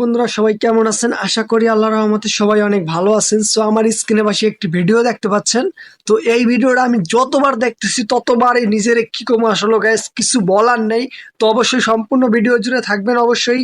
বন্ধুরা, সবাই কেমন আছেন? আশা করি আল্লাহ রহমতে সবাই অনেক ভালো আছেন। সো আমার স্ক্রিনে পাশে একটি ভিডিও দেখতে পাচ্ছেন। তো এই ভিডিওটা আমি যতবার দেখতেছি, ততবারই নিজের কি কম আসলে গাইস কিছু বলার নেই। তো অবশ্যই সম্পূর্ণ ভিডিও জুড়ে থাকবেন অবশ্যই।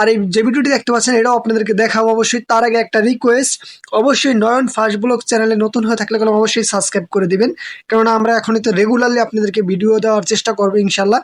আর এই যে ভিডিওটি দেখতে পাচ্ছেন, এটাও আপনাদেরকে দেখাবো অবশ্যই। তার আগে একটা রিকোয়েস্ট অবশ্যই নয়ন ফার্স্ট ব্লগ চ্যানেলে নতুন হয়ে থাকলে কোনো অবশ্যই সাবস্ক্রাইব করে দিবেন। কেননা আমরা এখনই তো রেগুলারলি আপনাদেরকে ভিডিও দেওয়ার চেষ্টা করব ইনশাল্লাহ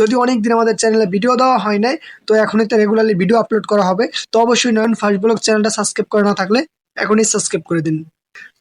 যদি অনেক দিন আমাদের চ্যানেলে ভিডিও দেওয়া হয় নাই, তো এখনই তো রেগুলারলি ভিডিও আপলোড করা হবে। তো অবশ্যই নয়ন ফার্স্ট ব্লগ চ্যানেলটা সাবস্ক্রাইব করে না থাকলে এখনই সাবস্ক্রাইব করে দিন।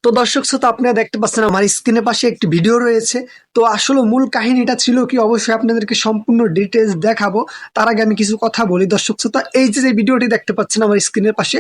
তো দর্শক শ্রোতা আপনারা দেখতে পাচ্ছেন আমার স্ক্রিনের পাশে একটি ভিডিও রয়েছে। তো আসলে মূল কাহিনীটা ছিল কি অবশ্যই আপনাদেরকে সম্পূর্ণ ডিটেলস দেখাবো। তার আগে আমি কিছু কথা বলি। দর্শক শ্রোতা এই যে ভিডিওটি দেখতে পাচ্ছেন আমার স্ক্রিনের পাশে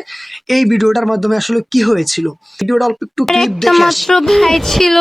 এই ভিডিওটার মাধ্যমে আসলে কি হয়েছিল? ভিডিওটা অল্প একটু ক্লিপ দেখে। মাত্র ভাই ছিল।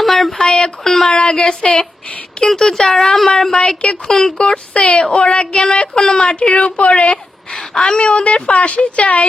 আমার ভাই এখন মারা গেছে। কিন্তু যারা আমার ভাইকে খুন করছে ওরা কেন এখনও মাটির উপরে? আমি ওদের ফাঁসি চাই।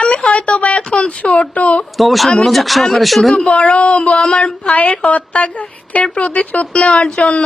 আমি হয়তো বা এখন ছোট। তো অবশ্যই মনোযোগ সহকারে শুনুন শুধু বড় হব আমার ভাইয়ের হত্যাকারীদের প্রতিশোধ নেওয়ার জন্য।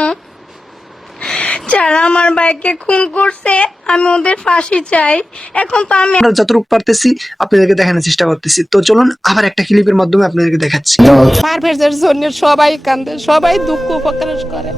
যারা আমার ভাইকে খুন করছে আমি ওদের ফাঁসি চাই। এখন তো আমি আমরা যতটুকু পারতেছি আপনাদেরকে দেখানোর চেষ্টা করতেছি। তো চলুন আবার একটা ক্লিপের মাধ্যমে আপনাদেরকে দেখাচ্ছি। ফারভেজের জন্য সবাই কান্দে সবাই দুঃখ প্রকাশ করে।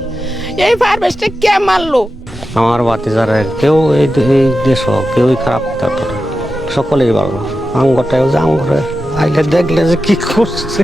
এই ফারভেজটা কে মারলো? আমার বাতিজারা কেউ এই এই দেশ কেউই খারাপ থাকতো না। সকলেই ভালো। আঙ্গটাও যে আঙ্গরে আইলে দেখলে যে কি করছে।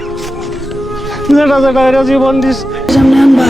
যেটা যেটা এরা জীবন দিস সামনে আনবা।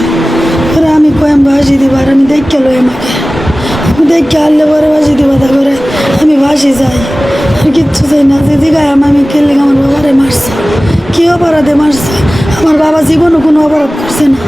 আমি কয়াম ভাসি দিবার আমি দেখে লই আমাকে। আমি দেখে আনলে পরে ভাসি দিবা করে। আমি ভাসি যাই। আর কিচ্ছু চাই না। যে দিঘায় আমি খেললে আমার বাবারে মারছে। কি অপরাধে মারছে? আমার বাবা জীবনও কোনো অপরাধ করছে না।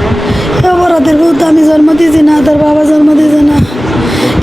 এই অপরাধের বহুত আমি জন্ম দিয়েছি না, তার বাবা জন্ম দিয়েছে না।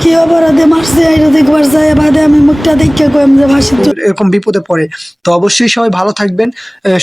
কি অপরাধে মারছে? এটা দেখবার যায়, বাদে আমি মুখটা দেখে কয়াম যে ভাসি এরকম বিপদে পড়ে। তো অবশ্যই সবাই ভালো থাকবেন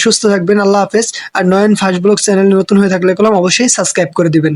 সুস্থ থাকবেন। আল্লাহ হাফেজ। আর নয়ন ফার্স্ট ব্লগ চ্যানেল নতুন হয়ে থাকলে কলম অবশ্যই সাবস্ক্রাইব করে দিবেন।